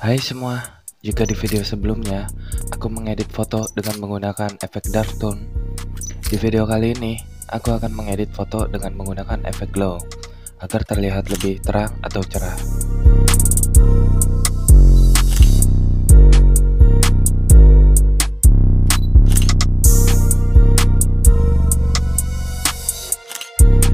Hai semua, jika di video sebelumnya aku mengedit foto dengan menggunakan efek dark tone, di video kali ini aku akan mengedit foto dengan menggunakan efek glow agar terlihat lebih terang atau cerah.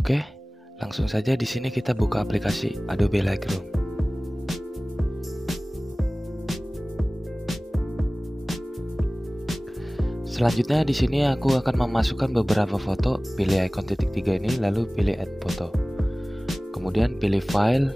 Oke, langsung saja di sini kita buka aplikasi Adobe Lightroom. Selanjutnya di sini aku akan memasukkan beberapa foto, pilih icon titik tiga ini, lalu pilih add foto. Kemudian pilih file,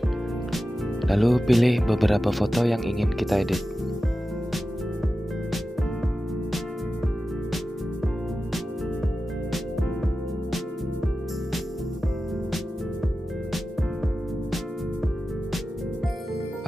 lalu pilih beberapa foto yang ingin kita edit.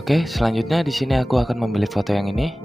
Oke, selanjutnya di sini aku akan memilih foto yang ini.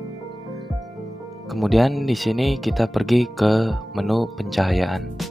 Kemudian di sini kita pergi ke menu pencahayaan.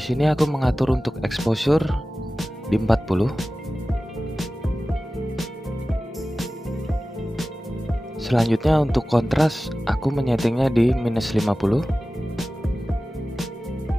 Di sini aku mengatur untuk exposure di 40. Selanjutnya untuk kontras aku menyetingnya di minus 50.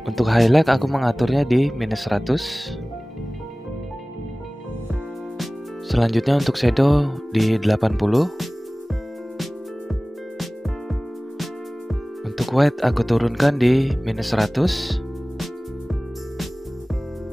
Untuk highlight aku mengaturnya di minus 100. Selanjutnya untuk shadow di 80 Untuk white aku turunkan di minus 100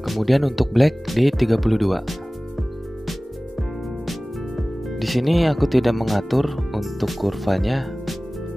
Kemudian untuk black di 32 Di sini aku tidak mengatur untuk kurvanya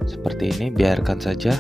Seperti ini biarkan saja.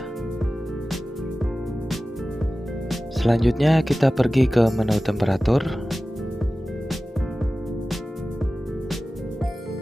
Selanjutnya kita pergi ke menu temperatur.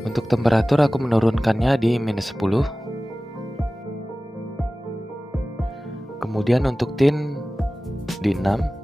Untuk temperatur aku menurunkannya di minus 10 Kemudian untuk tint di 6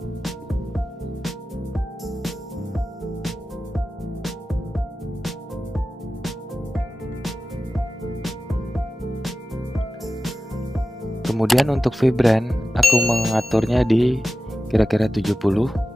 Kemudian untuk vibrant aku mengaturnya di kira-kira 70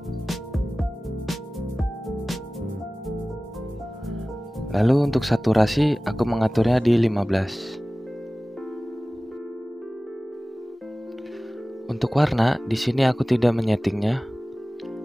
Lalu untuk saturasi aku mengaturnya di 15. Untuk warna di sini aku tidak menyetingnya.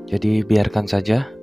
Jadi biarkan saja.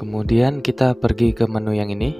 Kemudian kita pergi ke menu yang ini.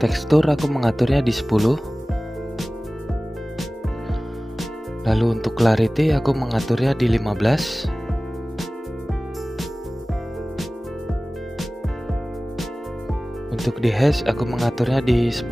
Tekstur aku mengaturnya di 10. Lalu untuk clarity aku mengaturnya di 15. Untuk di hash aku mengaturnya di 10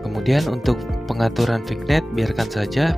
Kemudian untuk pengaturan vignette biarkan saja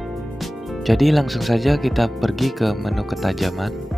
Jadi langsung saja kita pergi ke menu ketajaman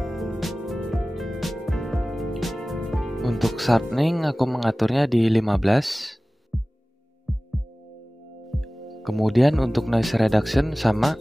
Untuk sharpening aku mengaturnya di 15 Kemudian untuk noise reduction sama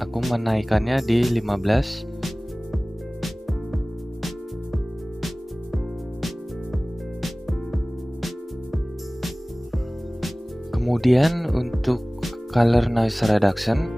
Aku menaikkannya di 15 Kemudian untuk color noise reduction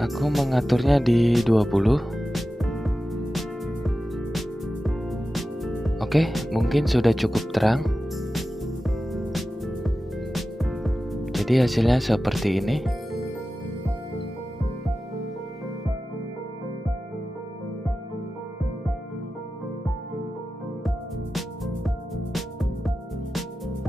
Aku mengaturnya di 20 Oke, mungkin sudah cukup terang Jadi hasilnya seperti ini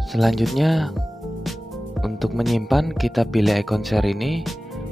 Selanjutnya untuk menyimpan kita pilih icon share ini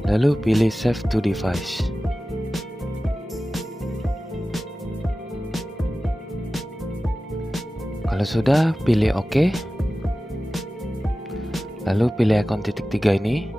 lalu pilih save to device. Kalau sudah pilih OK. Lalu pilih icon titik tiga ini.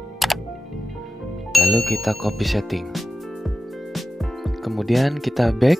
Lalu kita copy setting. Kemudian kita back.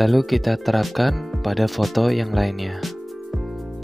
Lalu kita terapkan pada foto yang lainnya.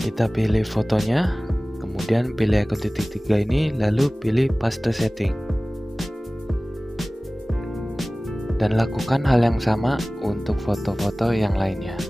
kita pilih fotonya kemudian pilih ikon titik tiga ini lalu pilih paste setting dan lakukan hal yang sama untuk foto-foto yang lainnya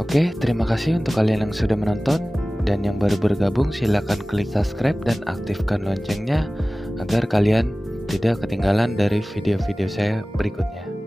Oke, terima kasih untuk kalian yang sudah menonton dan yang baru bergabung silahkan klik subscribe dan aktifkan loncengnya agar kalian tidak ketinggalan dari video-video saya berikutnya.